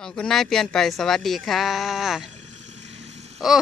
ของคุณนายเปลี่ยนไปสวัสดีค่ะ โอ้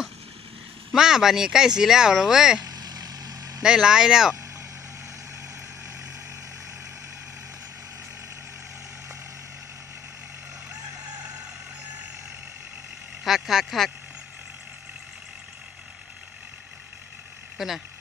มาบานี้ใกล้สีแล้วแล้วเว้ย ได้ลายแล้ว คักคักคักคุณน่ะ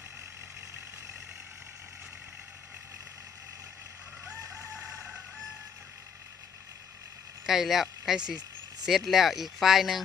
ล้แล้วใกล้สิเสร็จแล้วอีกฝ่ายหนึ่ง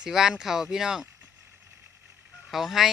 สิว่านเขาพี่น้อง เขาให้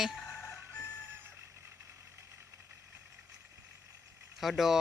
เขาดอ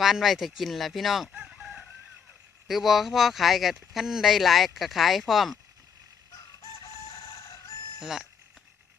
ว่านไว้ถ้ากินละพี่น้องหรือบอพ่อขายกับขั้นได้หลายก็ขายพร้อมนั่นละ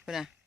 คุณน่ะ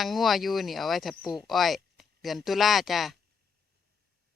างงัวอยู่นี่เอาไว้ถ้าปลูกอ้อย เดือนตุลาจ้า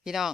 พี่น้อง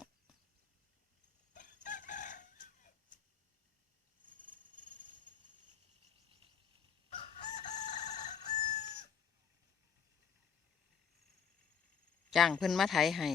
จ้างเพิ่นมาไถให้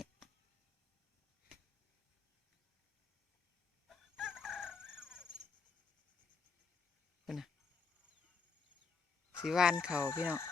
เพิ่นน่ะสีว่านเขาพี่น้อง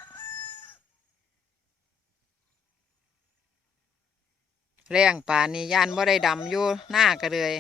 แรงป่านนี่ยานบ่ได้ดำอยู่หน้าก็เลย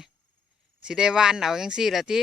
สิได้วานเอาจังซี่ละติ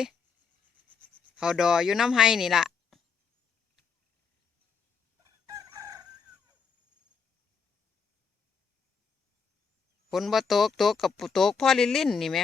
เขาดออยู่น้ำไห้นี่ละฝนบ่ตกตกกับตกพ่อลินลินนี่แหม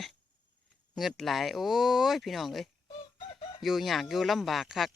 เงึดหลายโอ้ยพี่น้องเอ้ยอยู่ยากอยู่ลำบากคัก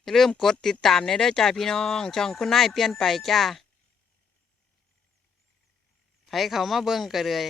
อย่าลืมกดติดตามในเด้อจ้าพี่น้อง ช่องคุณนายเปลี่ยนไปจ้า ไผเขามาเบิ่งก็เลย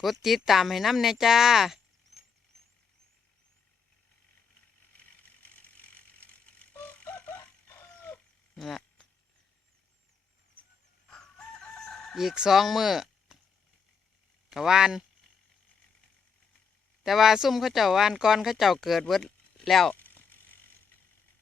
กดติดตามให้น้ำแน่จ้านั่นล่ะอีกสองมือกับวาน แต่ว่าซุ่มเขาเจ้าวานก่อนเขาเจ้าเกิดเวิดแล้ว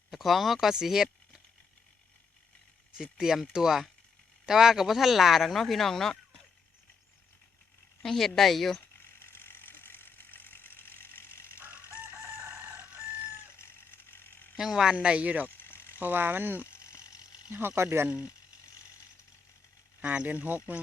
แต่ของเขาก็สิเฮ็ด สิเตรียมตัว แต่ว่ากับว่าท่านลาดอกเนาะพี่น้องเนาะยังเฮ็ดได้อยู่ยังวานได้อยู่ดอก เพราะว่ามันเขาก็เดือนหาเดือนหกนึง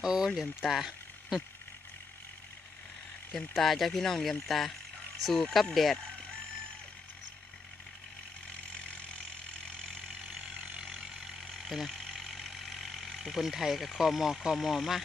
โอ้เหลี่ยมตา เหลี่ยมตาจ้าพี่น้องเหลี่ยมตา สู่กับแดด เป็นไงคนไทยกับคอมอคอมอมา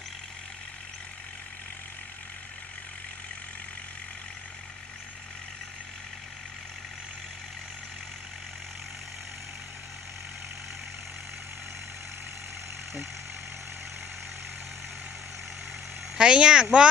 ไทยยากบ่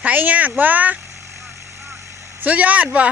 ไทยากบ่สุดยอดบ่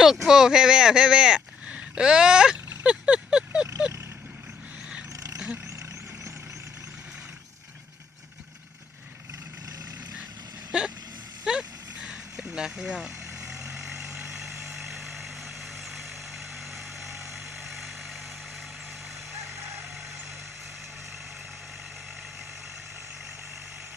ยกโพแพ่แว่แพ่แว่เออเป็นนะพี่น้อง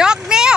ยกนิ้ว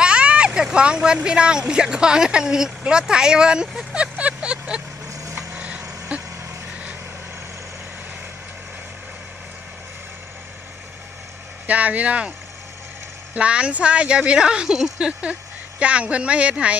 อ้าเจะของเพิ่นพี่น้องเจะของอันรถไถเพิ่นจ้าพี่น้องหลานชายจ้าพี่น้อง จ้างเพิ่นมาเฮ็ดให้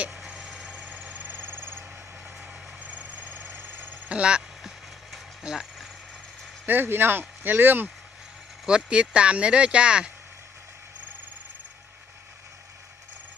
อันละอันละด้อพี่น้อง อย่าลืมก ดติดตามในเด้อจ้า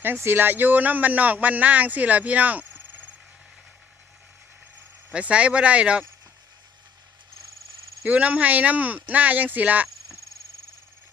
จังสีละอยู่น้ำบันนอกบันนางสิละพี่น้อง ไปใส่บ่ได้ดอก อยู่น้ำให้น้ำหน้ายังสิละ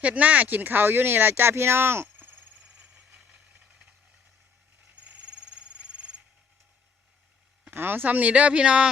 เฮ็ดหน้ากินเขาอยู่นี่ละจ้าพี่น้องเอาซ้ำนี้เด้อพี่น้อง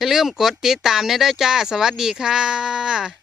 อย่าลืมกดติดตามในด้อจ้า สวัสดีค่ะ